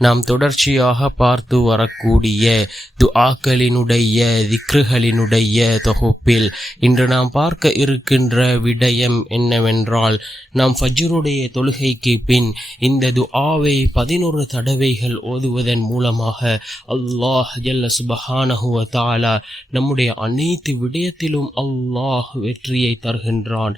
நாம் தொடர்ச்சியாக பார்த்து வரக்கூடிய துஆக்களினுடைய திக்ருகளினுடைய தொகுப்பில் இன்று நாம் பார்க்க இருக்கின்ற விடயம் என்னவென்றால் நாம் ஃபஜ்ருடைய தொழுகைக்கு பின் இந்த துஆவை பதினொரு தடவைகள் ஓதுவதன் மூலமாக அல்லாஹ் ஜல்ல சுபஹானஹுவ தாலா நம்முடைய அனைத்து விடயத்திலும் அல்லாஹ் வெற்றியை தருகின்றான்.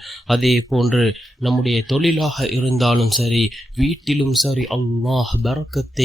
அதே போன்று நம்முடைய தொழிலாக இருந்தாலும் சரி வீட்டிலும் சரி அல்லாஹ்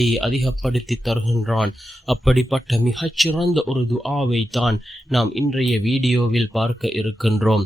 பரக்கத்தை அதிகப்படுத்தி தருகின்றான். அப்படிப்பட்ட மிகச்சிறந்த ஒரு துஆவை தான் நாம் இன்றைய வீடியோவில் பார்க்க இருக்கின்றோம்.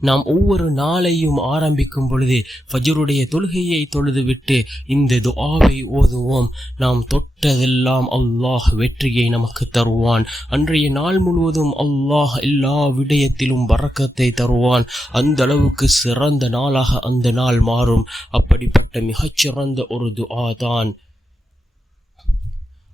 நாம் ஒவ்வொரு நாளையும் ஆரம்பிக்கும் பொழுது ஃபஜருடைய தொழுகையை தொழுதுவிட்டு இந்த துஆவை ஓதுவோம். நாம் தொட்டதெல்லாம் அல்லாஹ் வெற்றியை நமக்கு தருவான். அன்றைய நாள் முழுவதும் அல்லாஹ் எல்லா விடயத்திலும் வரக்கத்தை தருவான். அந்த அளவுக்கு சிறந்த நாளாக அந்த நாள் மாறும். அப்படிப்பட்ட மிகச்சிறந்த ஒரு துஆ தான்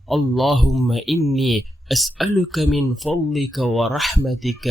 அல்லாஹும் இன்னி أسألك من فضلك ورحمتك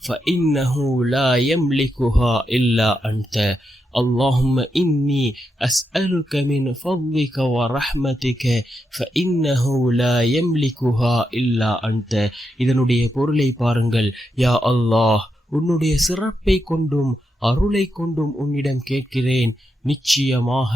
فإنه لا يملكها إلا أنت اللهم إني أسألك من فضلك ورحمتك فإنه لا يملكها إلا أنت இதனுடைய பொருளை பாருங்கள் யா அல்லாஹ் உன்னுடைய சிறப்பை கொண்டும் அருளை கொண்டும் உன்னிடம் கேட்கிறேன் நிச்சயமாக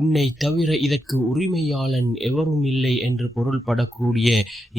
உன்னை தவிர இதற்கு உரிமையாளன் எவரும் இல்லை என்று பொருள்படக்கூடிய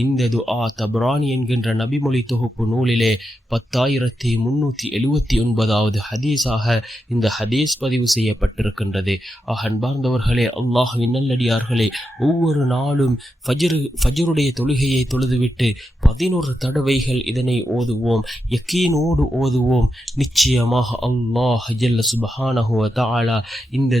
இந்த துஆ தப்ரானி என்கின்ற நபிமொழி தொகுப்பு நூலிலே பத்தாயிரத்தி முன்னூற்றி எழுவத்தி ஒன்பதாவது ஹதீஸாக இந்த ஹதீஸ் பதிவு செய்யப்பட்டிருக்கின்றது. ஆக அன்பார்ந்தவர்களே அல்லாஹ்வின் நல்லடியார்களே ஒவ்வொரு நாளும் ஃபஜ்ரு ஃபஜருடைய தொழுகையை தொழுதுவிட்டு பதினோரு தடவைகள் இதனை ஓதுவோம் யக்கீனோடு ஓதுவோம். நிச்சயமாக அல்லாஹ் ஜல்ல சுபஹானஹுவ தாலா இந்த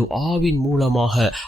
துஆவின் மூலமாக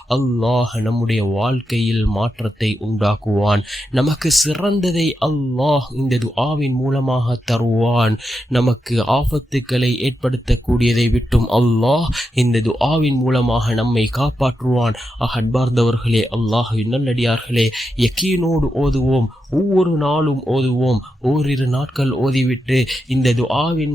அல்லாஹ் நம்முடைய வாழ்க்கையில் மாற்றத்தை உண்டாக்குவான். நமக்கு சிறந்ததை அல்லாஹ் இந்த துஆவின் மூலமாக தருவான். நமக்கு ஆபத்துக்களை ஏற்படுத்தக்கூடியதை விட்டும் அல்லாஹ் இந்த துஆவின் மூலமாக நம்மை காப்பாற்றுவான். ஆக அன்பார்ந்தவர்களே அல்லாஹ் நல்லடியார்களே யக்கீனோடு ஓதுவோம். ஒவ்வொரு நாளும் ஓதுவோம். ஓரிரு நாட்கள் ஓதிவிட்டு இந்த துஆவின்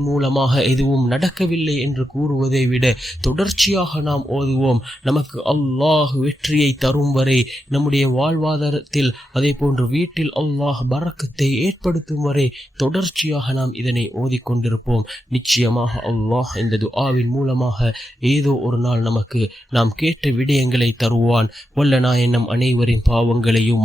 மூலமாக எதுவும் நடக்கவில்லை என்று கூறுவதை விட தொடர்ச்சியாக நாம் ஓதுவோம். நமக்கு அல்லாஹ் வெற்றியை தரும் வரை நம்முடைய வாழ்வாதாரத்தில் அதே போன்று வீட்டில் அல்லாஹ் பறக்கத்தை ஏற்படுத்தும் வரை தொடர்ச்சியாக நாம் இதனை ஓதிக்கொண்டிருப்போம். நிச்சயமாக அல்லாஹ் இந்த துஆவின் மூலமாக ஏதோ ஒரு நாள் நமக்கு நாம் கேட்ட விடயங்களை தருவான். வல்ல நம் அனைவரின் பாவங்களையும்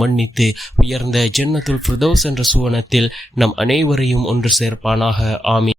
மன்னித்து உயர்ந்த ஜன்னத்துல் பிரதோஸ் என்ற சுவனத்தில் நம் அனைவரையும் ஒன்று சேர்ப்பானாக. ஆமீன்.